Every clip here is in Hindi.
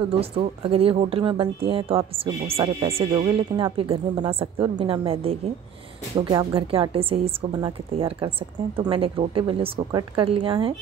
तो दोस्तों, अगर ये होटल में बनती हैं तो आप इसमें बहुत सारे पैसे दोगे, लेकिन आप ये घर में बना सकते हो और बिना मैदे के, क्योंकि आप घर के आटे से ही इसको बना के तैयार कर सकते हैं। तो मैंने एक रोटी बेले उसको कट कर लिया है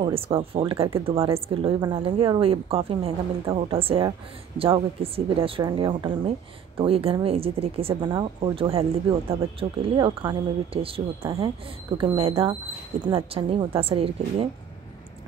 और इसको आप फोल्ड करके दोबारा इसकी लोई बना लेंगे। और वो ये काफ़ी महँगा मिलता है होटल से, या जाओगे किसी भी रेस्टोरेंट या होटल में तो ये घर में इजी तरीके से बनाओ और जो हेल्दी भी होता है बच्चों के लिए और खाने में भी टेस्टी होता है, क्योंकि मैदा इतना अच्छा नहीं होता शरीर के लिए।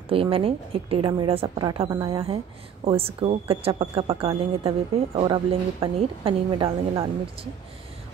तो ये मैंने एक टेढ़ा मेढ़ा सा पराठा बनाया है और इसको कच्चा पक्का पका लेंगे तवे पे और अब लेंगे पनीर। पनीर में डाल देंगे लाल मिर्ची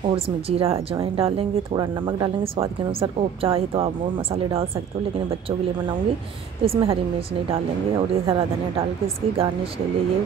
और इसमें जीरा अजवाइन डालेंगे, थोड़ा नमक डालेंगे स्वाद के अनुसार। और चाहे तो आप और मसाले डाल सकते हो, लेकिन बच्चों के लिए बनाऊँगी तो इसमें हरी मिर्च नहीं डालेंगे और ये हरा धनिया डाल के इसकी गार्निश के लिए ये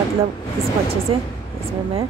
मतलब इसको अच्छे से इसमें मैं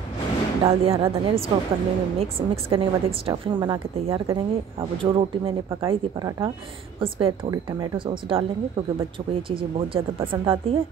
डाल दिया हरा धनिया, इसको करने में मिक्स मिक्स करने के बाद एक स्टफिंग बना के तैयार करेंगे। अब जो रोटी मैंने पकाई थी पराठा, उस पर थोड़ी टमाटो सॉस डाल लेंगे, क्योंकि बच्चों को ये चीज़ें बहुत ज़्यादा पसंद आती है।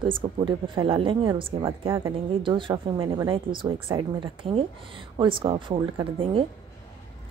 तो इसको पूरे पे फैला लेंगे और उसके बाद क्या करेंगे, जो स्टफिंग मैंने बनाई थी उसको एक साइड में रखेंगे और इसको आप फोल्ड कर देंगे।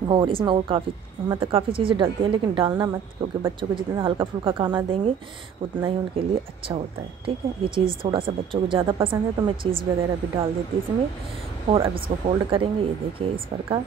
और इसमें और काफ़ी मतलब काफ़ी चीज़ें डलती हैं, लेकिन डालना मत, क्योंकि बच्चों को जितना हल्का फुल्का खाना देंगे, उतना ही उनके लिए अच्छा होता है, ठीक है? ये चीज़ थोड़ा सा बच्चों को ज़्यादा पसंद है तो मैं चीज़ वगैरह भी डाल देती हूँ इसमें, और अब इसको फोल्ड करेंगे, ये देखिए इस प्रकार,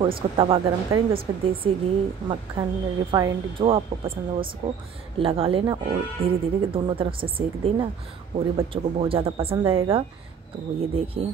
और इसको तवा गरम करेंगे, उस पर देसी घी, मक्खन रिफाइंड जो आपको पसंद है उसको लगा लेना, और धीरे धीरे दोनों तरफ़ से सेक देना, और ये बच्चों को बहुत ज़्यादा पसंद आएगा तो ये देखिए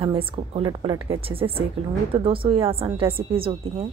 अब मैं इसको उलट पलट के अच्छे से सेक लूँगी। तो दोस्तों, ये आसान रेसिपीज़ होती हैं।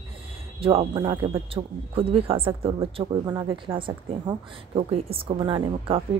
जो आप बना के बच्चों खुद भी खा सकते हो और बच्चों को भी बना के खिला सकते हो, क्योंकि इसको बनाने में काफ़ी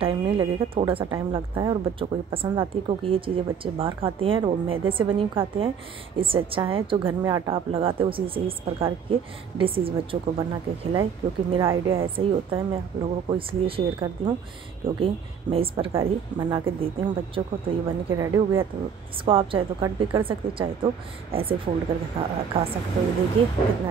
टाइम नहीं लगेगा थोड़ा सा टाइम लगता है और बच्चों को ये पसंद आती है, क्योंकि ये चीज़ें बच्चे बाहर खाते हैं और वो मैदे से बनी खाते हैं। इससे अच्छा है, जो घर में आटा आप लगाते हो, उसी से इस प्रकार की डिशेज़ बच्चों को बना के खिलाए, क्योंकि मेरा आइडिया ऐसा ही होता है, मैं आप लोगों को इसलिए शेयर करती हूँ, क्योंकि मैं इस प्रकार ही बना के देती हूँ बच्चों को तो ये बन के रेडी हो गया तो इसको आप चाहे तो कट भी कर सकते हो, चाहे तो ऐसे फोल्ड करके खा खा सकते हो। देखिए कितना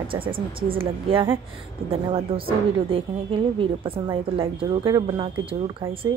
अच्छा से इसमें चीज़ लग गया है तो धन्यवाद दोस्तों वीडियो देखने के लिए। वीडियो पसंद आई तो लाइक ज़रूर करें, बना के ज़रूर खाई से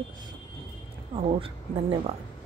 और धन्यवाद।